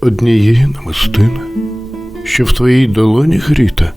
однієї намистини, що в твоїй долоні гріта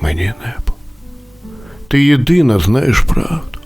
мені небо. Ти єдина знаєш правду.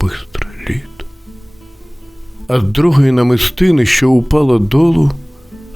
Бистре літо. А з другої намистини, що упала долу,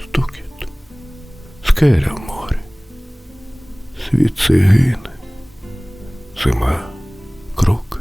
стукіт. Скеля в морі. Світ гине. Зима, круки.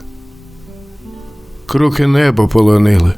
Круки небо полонили.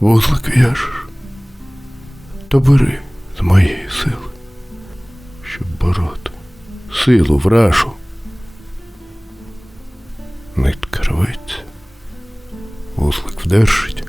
Вузлик в'яжеш. То бери з моєї сили, щоб бороти силу врашу. Нитка рветься. Вузлик вдержить.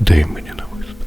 Дай мені намисто.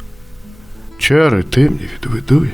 Чари темні відведу я.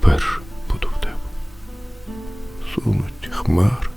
Перш буду в тебе. Сунуть хмари.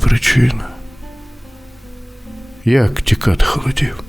Причина. Як тікати холодів?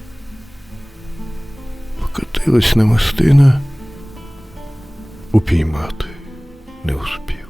Покотилась намистина, упіймати не успів.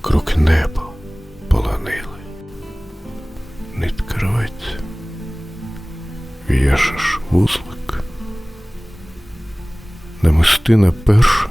Кроки неба полонили, нитка рветься, в'яжеш вузлик, намистина перша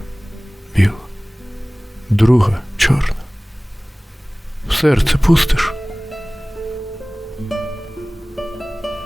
біла, друга чорна серце пустиш?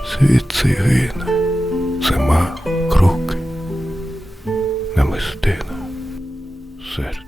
Звідси гине, зима, кроки, намистина, серце.